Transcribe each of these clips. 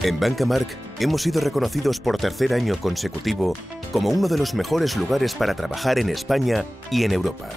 En Bancamark hemos sido reconocidos por tercer año consecutivo como uno de los mejores lugares para trabajar en España y en Europa.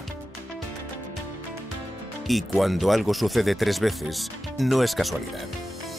Y cuando algo sucede tres veces, no es casualidad.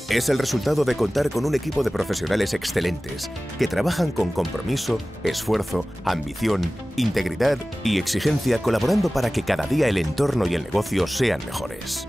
Es el resultado de contar con un equipo de profesionales excelentes que trabajan con compromiso, esfuerzo, ambición, integridad y exigencia colaborando para que cada día el entorno y el negocio sean mejores.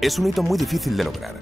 Es un hito muy difícil de lograr.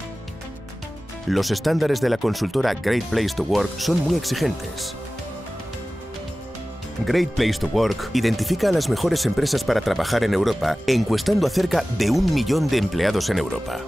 Los estándares de la consultora Great Place to Work son muy exigentes. Great Place to Work identifica a las mejores empresas para trabajar en Europa, encuestando a cerca de un millón de empleados en Europa.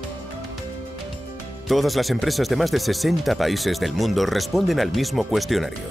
Todas las empresas de más de 60 países del mundo responden al mismo cuestionario.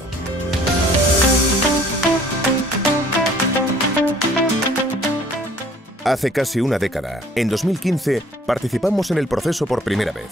Hace casi una década, en 2015, participamos en el proceso por primera vez.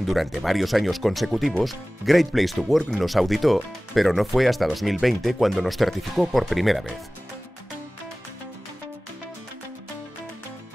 Durante varios años consecutivos, Great Place to Work nos auditó, pero no fue hasta 2020 cuando nos certificó por primera vez.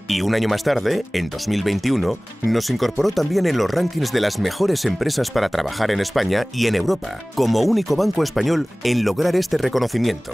Y un año más tarde, en 2021, nos incorporó también en los rankings de las mejores empresas para trabajar en España y en Europa, como único banco español en lograr este reconocimiento.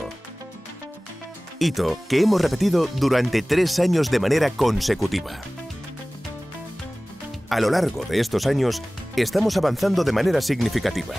Hito que hemos repetido durante tres años de manera consecutiva. A lo largo de estos años, estamos avanzando de manera significativa.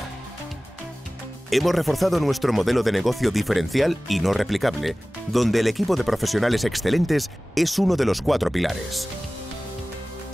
Hemos reforzado nuestro modelo de negocio diferencial y no replicable, donde el equipo de profesionales excelentes es uno de los cuatro pilares.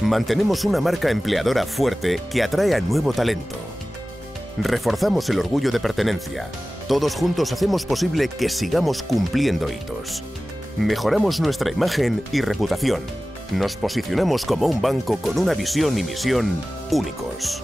Mantenemos una marca empleadora fuerte que atrae a nuevo talento. Reforzamos el orgullo de pertenencia. Todos juntos hacemos posible que sigamos cumpliendo hitos. Mejoramos nuestra imagen y reputación. Nos posicionamos como un banco con una visión y misión únicos.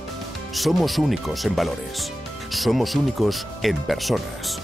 Somos únicos en valores somos únicos en personas.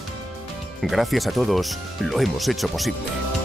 Gracias a todos, lo hemos hecho posible.